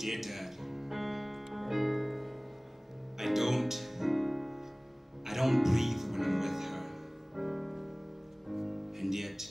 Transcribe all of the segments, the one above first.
Dear Dad, I don't, I don't breathe when I'm with her. And yet,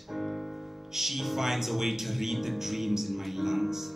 she finds a way to read the dreams in my lungs.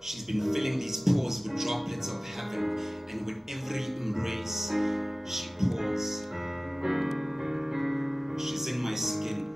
She's been filling these pores with droplets of heaven, and with every embrace, she pours. She's in my skin.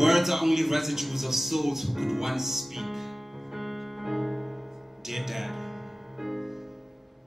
Words are only residues of souls who could once speak. Dad,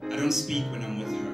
I don't speak when I'm with her.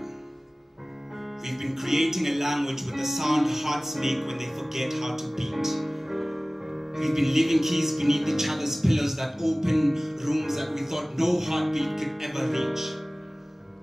We've been creating a language with the sound hearts make when they forget how to beat. We've been leaving keys beneath each other's pillows that open rooms that we thought no heartbeat could ever reach.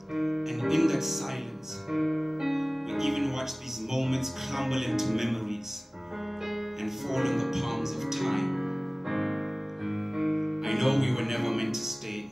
And in that silence, we even watch these moments crumble into memories and fall on the palms of time. I know we were never meant to stay,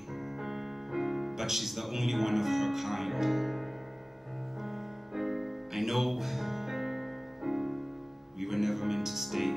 but she's the only one of her kind. I know we were never meant to stay,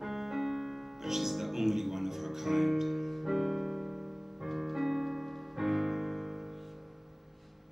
but she's the only one of her kind.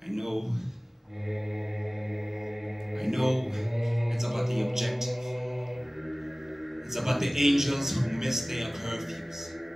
I know, I know it's about the objective. It's about the angels who miss their curfews.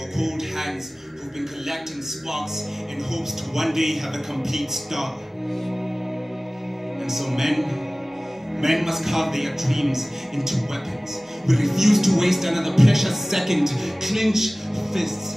For cold hands who've been collecting sparks in hopes to one day have a complete star. And so men, men must carve their dreams into weapons. We refuse to waste another precious second. Clinch fists.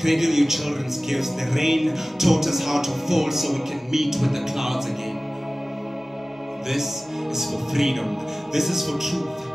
Cradle your children's gifts. The rain taught us how to fall so we can meet with the clouds again. This is for freedom. This is for truth.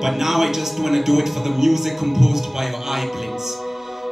But now I just want to do it for the music composed by your eye blinks.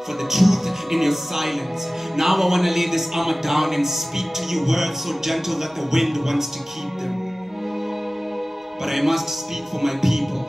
For the truth in your silence. Now I want to lay this armor down and speak to you words so gentle that the wind wants to keep them. But I must speak for my people.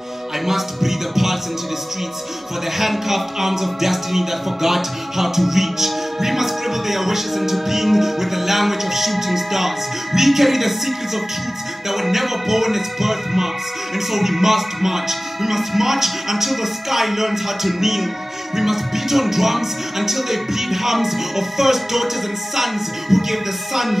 I must breathe a pulse into the streets for the handcuffed arms of destiny that forgot how to reach. We must scribble their wishes into being with the language of shooting stars. We carry the secrets of truths that were never born as birthmarks. And so we must march. We must march until the sky learns how to kneel. We must beat on drums until they bleed hums of first daughters and sons who gave the sun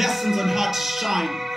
lessons on how to shine.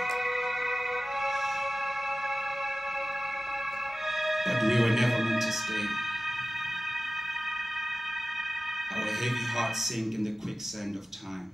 Heavy hearts sink in the quicksand of time.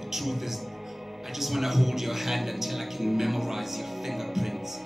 The truth is, I just want to hold your hand until I can memorize your fingerprints.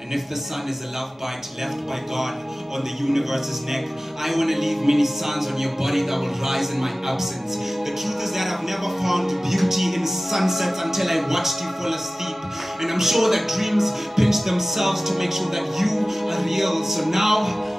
And if the sun is a love bite left by God on the universe's neck, I want to leave many suns on your body that will rise in my absence. The truth is that I've never found beauty in sunsets until I watched you fall asleep. And I'm sure that dreams pinch themselves to make sure that you are real. So now,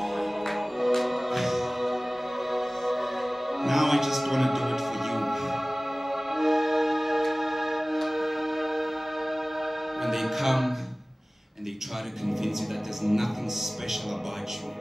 now I just want to do it for you. When they come and they try to convince you that there's nothing special about you,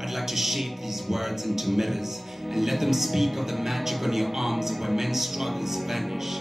I'd like to shape these words into mirrors and let them speak of the magic on your arms where men's struggles vanish.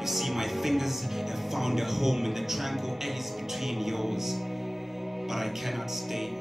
You see, my fingers have found a home in the tranquil alleys between yours, but I cannot stay.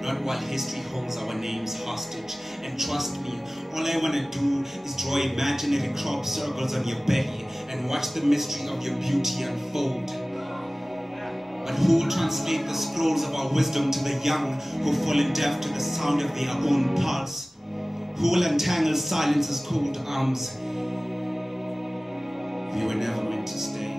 Not while history holds our names hostage. And trust me, all I want to do is draw imaginary crop circles on your belly and watch the mystery of your beauty unfold. But who will translate the scrolls of our wisdom to the young who've fallen deaf to the sound of their own pulse? Who will untangle silence's cold arms? We were never meant to stay.